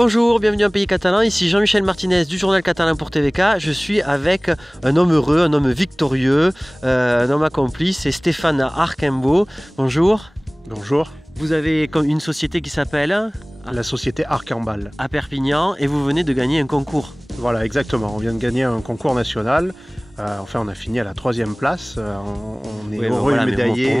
Bonjour, bienvenue en Pays Catalan, ici Jean-Michel Martinez du journal catalan pour TVK. Je suis avec un homme heureux, un homme victorieux, euh, un homme accompli, c'est Stéphane Arkembo. Bonjour. Bonjour. Vous avez une société qui s'appelle La société Arcambal. À Perpignan et vous venez de gagner un concours. Voilà, exactement. On vient de gagner un concours national euh, enfin, on a fini à la troisième place. Euh, on, est heureux et médaillé. pour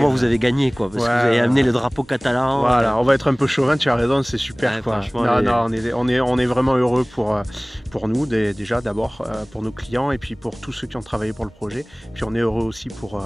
moi, vous avez gagné, quoi, parce que vous avez amené le drapeau catalan. Voilà, on va être un peu chauvin, tu as raison, c'est super. quoi. on, est, on, est, on est vraiment heureux pour, euh, pour nous, déjà d'abord, pour nos clients et puis pour tous ceux qui ont travaillé pour le projet. Puis on est heureux aussi pour,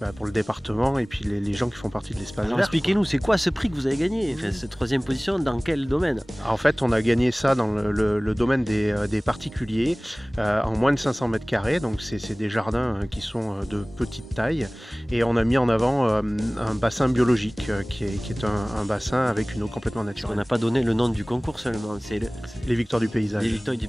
bah, pour le département et puis les, gens qui font partie de l'espace. Expliquez-nous, c'est quoi ce prix que vous avez gagné? Cette troisième position, dans quel domaine? En fait, on a gagné ça dans le, domaine des, des particuliers, en moins de 500 mètres carrés, donc c'est des jardins euh, qui sont euh, de petite taille. Et on a mis en avant euh, un bassin biologique qui est, un, bassin avec une eau complètement naturelle. On n'a pas donné le nom du concours seulement. C'est les Victoires du paysage. Les Victoires du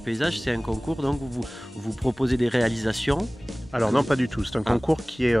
paysage, c'est un concours donc vous, vous proposez des réalisations. Alors non, pas du tout. C'est un ah. concours qui est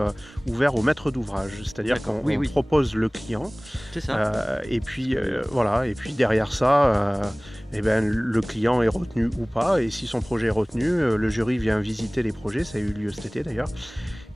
ouvert au maître d'ouvrage, c'est-à-dire qu'on propose le client. C'est ça. et puis voilà. Et puis derrière ça eh ben, le client est retenu ou pas. Et si son projet est retenu, euh, le jury vient visiter les projets, ça a eu lieu cet été d'ailleurs.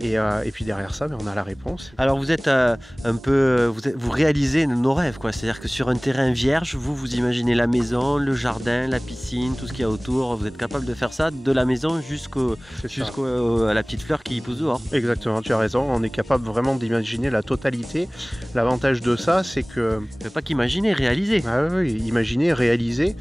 Euh, et, puis derrière ça, ben, on a la réponse. Alors vous êtes euh, un peu, vous, réalisez nos rêves, quoi. C'est-à-dire que sur un terrain vierge, vous vous imaginez la maison, le jardin, la piscine, tout ce qu'il y a autour. Vous êtes capable de faire ça de la maison jusqu'au, jusqu'à la petite fleur qui pousse dehors. Exactement, tu as raison. On est capable vraiment d'imaginer la totalité. L'avantage de ça, c'est que. Pas qu'imaginer, réaliser. Ah oui, imaginer, réaliser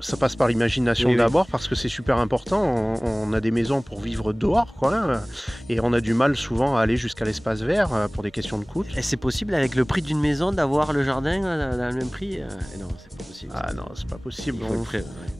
ça passe par l'imagination d'abord parce que c'est super important. On, a des maisons pour vivre dehors, quoi, hein. et on a du mal souvent à aller jusqu'à l'espace vert euh, pour des questions de coût. Et c'est possible avec le prix d'une maison d'avoir le jardin euh, dans le même prix euh, Non, c'est pas possible. Ah non, c'est pas possible.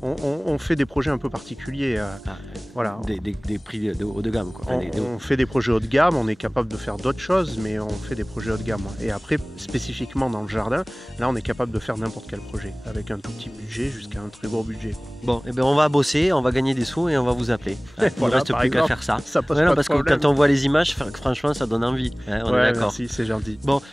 On, fait des projets un peu particuliers. Ah, voilà. Des, prix de, haut de gamme. Quoi. on, fait des projets haut de gamme, on est capable de faire d'autres choses, mais on fait des projets haut de gamme. Et après, spécifiquement dans le jardin, là, on est capable de faire n'importe quel projet avec un tout petit budget jusqu'à un très budget. Bon, et eh ben on va bosser, on va gagner des sous et on va vous appeler. il ne reste plus qu'à faire ça. ça parce que quand on voit les images, franchement, ça donne envie. Hein, on est d'accord. c'est gentil. Bon,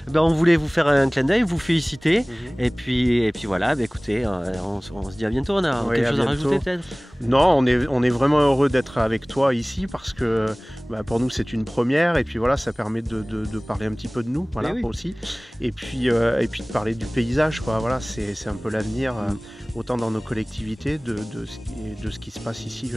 eh ben on voulait vous faire un clin d'œil, vous féliciter. Mhm. et, puis, et puis voilà, ben écoutez, euh, on, se dit à bientôt. On a quelque chose à, rajouter peut-être? Non, on est, on est vraiment heureux d'être avec toi ici parce que bah, pour nous c'est une première et puis voilà, ça permet de, de, parler un petit peu de nous voilà, aussi. Et puis, euh, et puis de parler du paysage, quoi. Voilà, c'est un peu l'avenir. Euh, autant dans nos collectivités, de, de, ce qui, de, ce qui se passe ici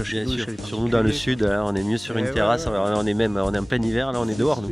sur nous dans le sud, hein, on est mieux sur eh une terrasse, on est même on est en plein hiver, là on est dehors, nous,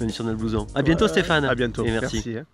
même sur notre blouson. À bientôt Stéphane. À bientôt. Et merci. Hein.